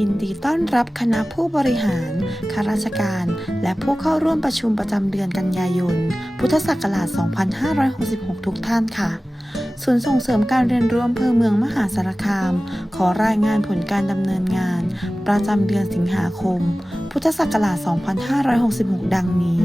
ยินดีต้อนรับคณะผู้บริหาร ข้าราชการ และผู้เข้าร่วมประชุมประจำเดือนกันยายน พุทธศักราช 2566 ทุกท่านค่ะ ศูนย์ส่งเสริมการเรียนรู้อำเภอเมืองมหาสารคาม ขอรายงานผลการดำเนินงาน ประจำเดือนสิงหาคม พุทธศักราช 2566 ดังนี้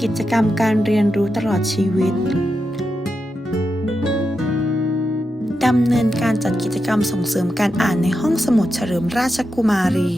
กิจกรรมการเรียนรู้ตลอดชีวิต ดำเนินการจัดกิจกรรมส่งเสริมการอ่านในห้องสมุดเฉลิมราชกุมารี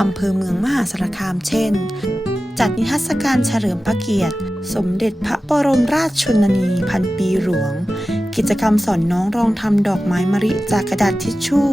อำเภอเมืองมหาสารคามเช่น จัดนิทรรศการเฉลิมพระเกียรติ สมเด็จพระบรมราชชนนีพันปีหลวง กิจกรรมสอนน้องรองทำดอกไม้มะริจากกระดาษทิชชู่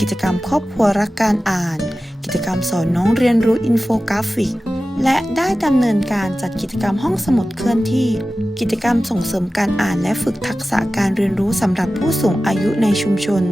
กิจกรรมครอบครัวรักการอ่าน กิจกรรมสอนน้องเรียนรู้อินโฟกราฟิก และได้ดำเนินการจัดกิจกรรมห้องสมุดเคลื่อนที่ กิจกรรมส่งเสริมการอ่านและฝึกทักษะการเรียนรู้สำหรับผู้สูงอายุในชุมชน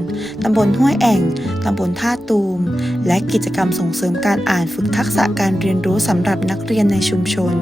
ตำบลห้วยแอ่ง ตำบลท่าตูม และกิจกรรมส่งเสริมการอ่านฝึกทักษะการเรียนรู้สำหรับนักเรียนในชุมชน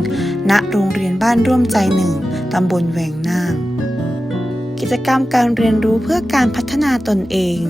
ณ โรงเรียนบ้านร่วมใจหนึ่งตำบลแหวงนาง กิจกรรมการเรียนรู้เพื่อการพัฒนาตนเอง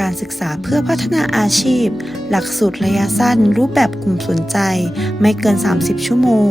การศึกษาเพื่อพัฒนาอาชีพ หลักสูตรระยะสั้น รูปแบบกลุ่มสนใจ ไม่เกิน 30 ชั่วโมง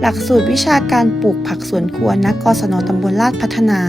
หลักสูตรวิชาการปลูกผักสวนครัวณกศนตำบลลาดพัฒนา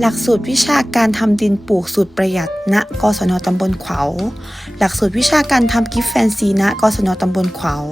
หลักสูตรวิชาการทำดินปลูกสูตรประหยัด ณกศนตำบลขวาวหลักสูตรวิชาการทำกิฟต์แฟนซี ณกศนตำบลขวาว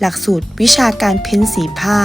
หลักสูตรวิชาการเพ้นสีผ้า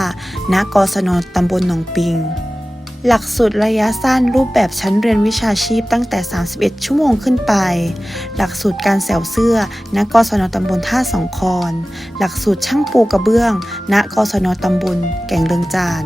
ณกศนตำบลหนองปิง หลักสูตรระยะสั้นรูปแบบชั้นเรียนวิชาชีพตั้งแต่ 31 ชั่วโมงขึ้นไป หลักสูตรการแสวเสื้อ ณ กศนตำบลท่าสองคอนหลักสูตรช่างปูกระเบื้อง ณ กศนตำบลแก่งเรืองจาน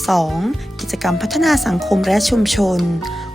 2. กิจกรรมพัฒนาสังคมและชุมชน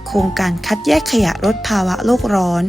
โครงการคัดแยกขยะลดภาวะโลกร้อน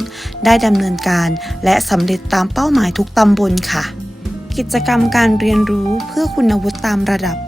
ได้ดำเนินการและสำเร็จตามเป้าหมายทุกตำบลค่ะ กิจกรรมการเรียนรู้เพื่อคุณวุฒิตามระดับ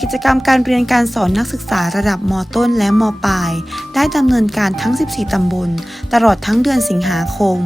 กิจกรรมการเรียนการสอนนักศึกษาระดับมต้นและมปลาย ได้ดำเนินการทั้ง 14 ตำบล ตลอดทั้งเดือนสิงหาคม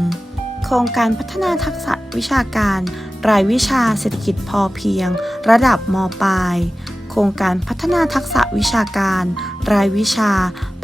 โครงการพัฒนาทักษะวิชาการ รายวิชาเศรษฐกิจพอเพียง ระดับมปลาย โครงการพัฒนาทักษะวิชาการ รายวิชา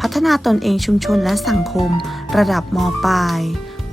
พัฒนาตนเองชุมชนและสังคม ระดับมปลาย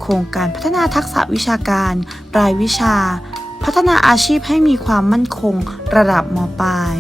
โครงการพัฒนาทักษะวิชาการ รายวิชาพัฒนาอาชีพให้มีความมั่นคงระดับมปลาย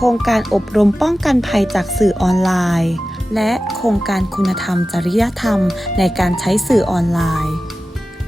โครงการอบรมป้องกันภัยจากสื่อออนไลน์ และโครงการคุณธรรมจริยธรรมในการใช้สื่อออนไลน์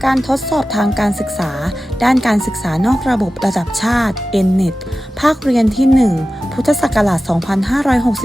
การทดสอบทางการศึกษา ด้านการศึกษานอกระบบระดับชาติ NNET ภาคเรียนที่ 1 พุทธศักราช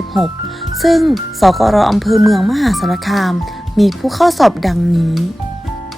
2566 ซึ่ง สกรอำเภอเมืองมหาสารคาม มีผู้เข้าสอบดังนี้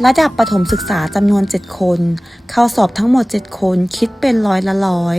ระดับประถมศึกษาจำนวน 7 คน เข้าสอบทั้งหมด 7 คนคิดเป็นร้อยละร้อย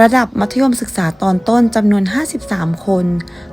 ระดับมัธยมศึกษาตอนต้นจำนวน 53 คน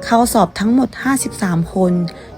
เข้าสอบทั้งหมด 53 คน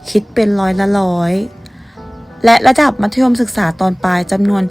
คิดเป็นร้อยละร้อย และระดับมัธยมศึกษาตอนปลายจำนวน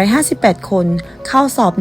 158 คน เข้าสอบ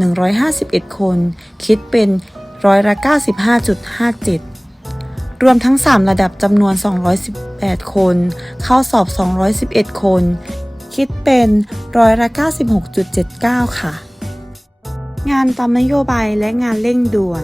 151 คน คิดเป็นร้อยละ95.57 รวมทั้ง 3 ระดับจำนวน 218 คน เข้าสอบ 211 คน คิดเป็นร้อยละ96.79 ค่ะ งานตามนโยบายและงานเร่งด่วน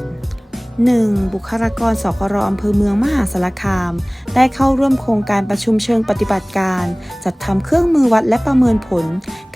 1. บุคลากรสกรอำเภอเมืองมหาสารคาม ได้เข้าร่วมโครงการประชุมเชิงปฏิบัติการ จัดทำเครื่องมือวัดและประเมินผล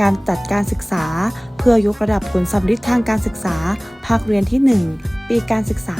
การจัดการศึกษา เพื่อยกระดับผลสำลิดทางการศึกษา ภาคเรียนที่ 1 ปีการศึกษา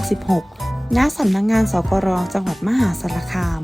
2566 ณสำนักงงานสกรจังหวัดมหาสารคาม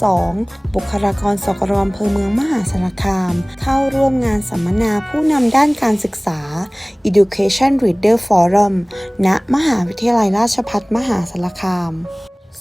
2. บุคลากรสกรอำเภอเมืองมหาสารคาม เข้าร่วมงานสัมมนาผู้นำด้านการศึกษา Education Reader Forum ณ มหาวิทยาลัยราชภัฏมหาสารคาม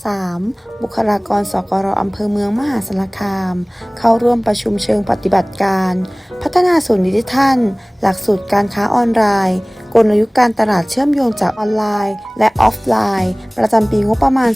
3. บุคลากรสกรอำเภอเมืองมหาสารคาม เข้าร่วมประชุมเชิงปฏิบัติการ พัฒนาศูนย์ดิจิทัล หลักสูตรการค้าออนไลน์ กลยุทธ์การตลาดเชื่อมโยงจากออนไลน์ และออฟไลน์ ประจำปีงบประมาณ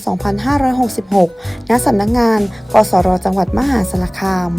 2566 ณ สำนักงาน กสรจังหวัดมหาสารคาม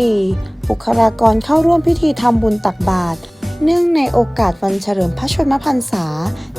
4. บุคลากรเข้าร่วมพิธีทำบุญตักบาตร เนื่องในโอกาสวันเฉลิมพระชนมพรรษา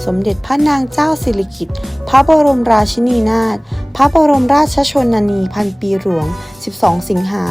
สมเด็จพระนางเจ้าสิริกิติ์ พระบรมราชินีนาถ พระบรมราชชนนีพันปีหลวง 12 สิงหา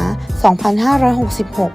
2566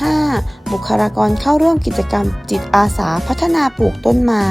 5. บุคลากรเข้าร่วมกิจกรรมจิตอาสาพัฒนาปลูกต้นไม้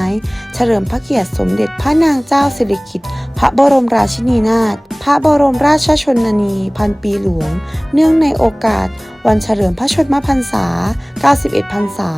เฉลิมพระเกียรติสมเด็จพระนางเจ้าสิริกิติ์พระบรมราชินีนาถพระบรมราชชนนี พันปีหลวง เนื่องในโอกาส วันเฉลิมพระชนมพรรษา 91 พรรษา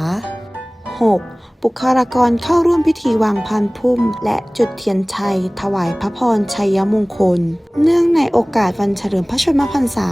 6. บุคลากรเข้าร่วมพิธีวางพันพุ่ม และจุดเทียนชัย ถวายพระพรชัยมงคล เนื่องในโอกาสวันเฉลิมพระชนมพรรษา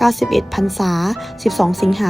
91 พรรษา 12 สิงหา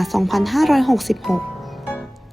2566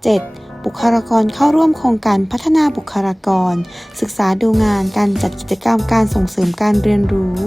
7. บุคลากรเข้าร่วมโครงการพัฒนาบุคลากร ศึกษาดูงานการจัดกิจกรรมการส่งเสริมการเรียนรู้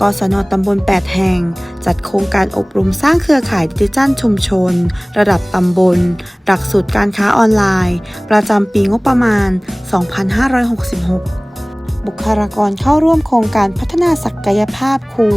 กศนตำบล 8 แห่ง จัดโครงการอบรมสร้างเครือข่ายดิจิทัลชุมชน ระดับตำบล หลักสูตรการค้าออนไลน์ ประจำปีงบประมาณ 2566บุคลากรเข้าร่วมโครงการพัฒนาศักยภาพครู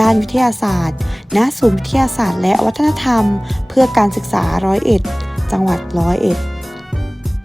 ด้านวิทยาศาสตร์ ณ ศูนย์วิทยาศาสตร์และวัฒนธรรม เพื่อการศึกษาร้อยเอ็ด จังหวัดร้อยเอ็ด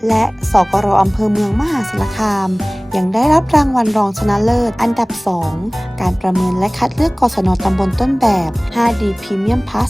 และสกรอำเภอเมืองมหาสารคาม ยังได้รับรางวัลรองชนะเลิศ อันดับ 2 การประเมินและคัดเลือกกศนตำบลต้นแบบ 5D Premium Plus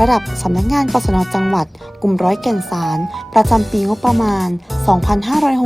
ระดับสำนักงานกศนจังหวัด กลุ่มร้อยแก่นสาร ประจำปีงบประมาณ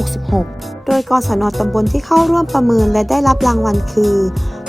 2566 โดยกศนตำบลที่เข้าร่วมประเมินและได้รับรางวัลคือ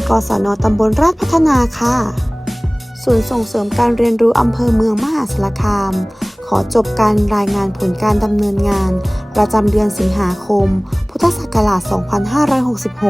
กศนตำบลราชพัฒนาค่ะ ศูนย์ส่งเสริมการเรียนรู้อำเภอเมืองมหาสารคาม อจบการรายงานผลการดำเนินงาน ประจำเดือนสิงหาคม พุทธศักราช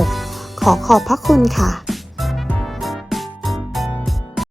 2566 ขอขอบพระคุณค่ะ